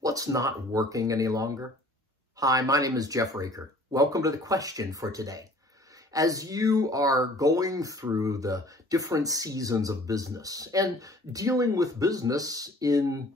What's not working any longer? Hi, my name is Jeff Raker. Welcome to the question for today. As you are going through the different seasons of business and dealing with business in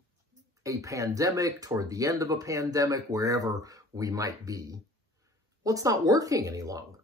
a pandemic, toward the end of a pandemic, wherever we might be, what's not working any longer?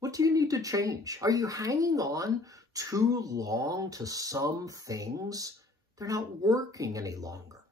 What do you need to change? Are you hanging on too long to some things? They're not working any longer.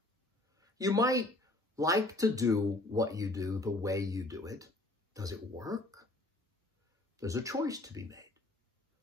You might like to do what you do the way you do it. Does it work? There's a choice to be made.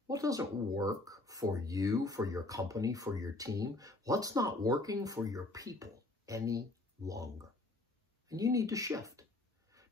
What doesn't work for you, for your company, for your team? What's not working for your people any longer? And you need to shift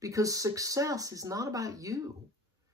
because success is not about you.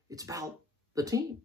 It's about the team.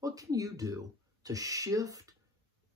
What can you do to shift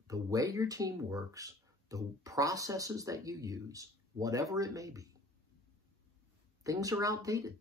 the way your team works the processes that you use, whatever it may be, things are outdated.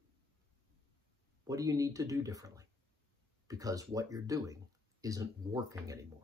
What do you need to do differently? Because what you're doing isn't working anymore.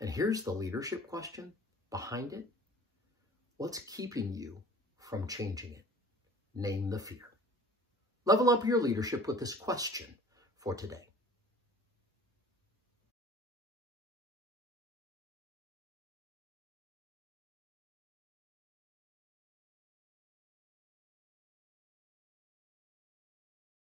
And here's the leadership question behind it. What's keeping you from changing it? Name the fear. Level up your leadership with this question for today.